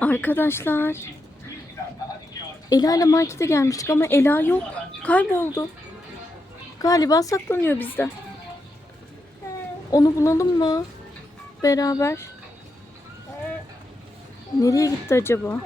Arkadaşlar. Ela ile markete gelmiştik ama Ela yok. Kayboldu. Galiba saklanıyor bizden. Onu bulalım mı? Beraber. Nereye gitti acaba?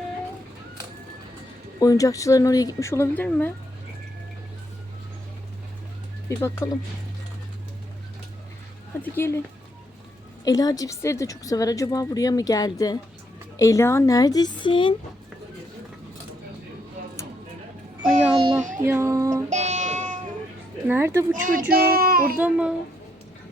Oyuncakçıların oraya gitmiş olabilir mi? Bir bakalım. Hadi gelin. Ela cipsleri de çok sever. Acaba buraya mı geldi? Ela neredesin? Ay Allah ya. Nerede bu çocuk? Burada mı?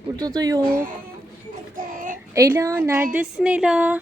Burada da yok. Ela neredesin Ela?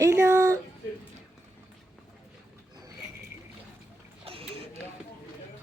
Ela.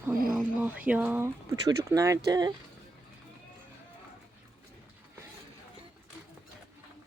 Hay Allah ya. Bu çocuk nerede?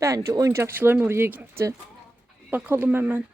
Bence oyuncakçıların oraya gitti. Bakalım hemen.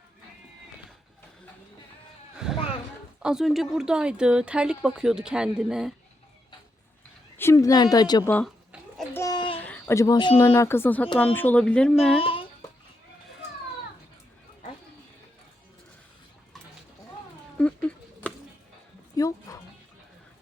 Az önce buradaydı. Terlik bakıyordu kendine. Şimdi nerede acaba? Acaba şunların arkasına saklanmış olabilir mi? Yok.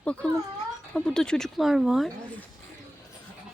Bakalım. Ha burada çocuklar var.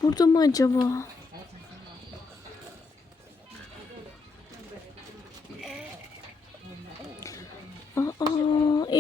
Burada mı acaba?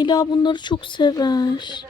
Ela bunları çok sever.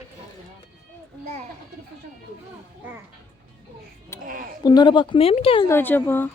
Bunlara bakmaya mı geldi acaba?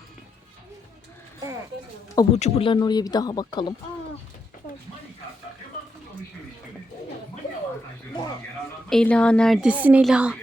Abur cuburların oraya bir daha bakalım. Ela neredesin Ela?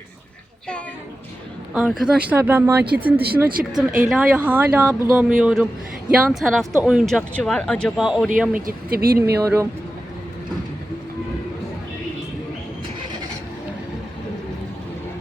Arkadaşlar ben marketin dışına çıktım. Ela'yı hala bulamıyorum. Yan tarafta oyuncakçı var. Acaba oraya mı gitti bilmiyorum.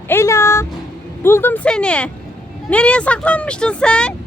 Ela buldum seni. Nereye saklanmıştın sen?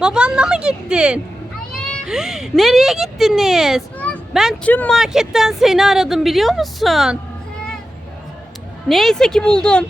Babanla mı gittin? Nereye gittiniz? Ben tüm marketten seni aradım biliyor musun? Neyse ki buldum.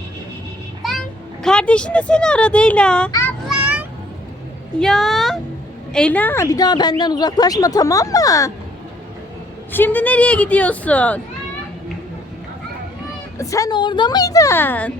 Kardeşin de seni aradı Ela. Ya Ela bir daha benden uzaklaşma tamam mı? Şimdi nereye gidiyorsun? Sen orada mıydın?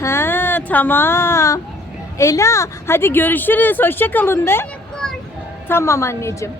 Ha tamam. Ela hadi görüşürüz. Hoşça kalın de. Tamam anneciğim.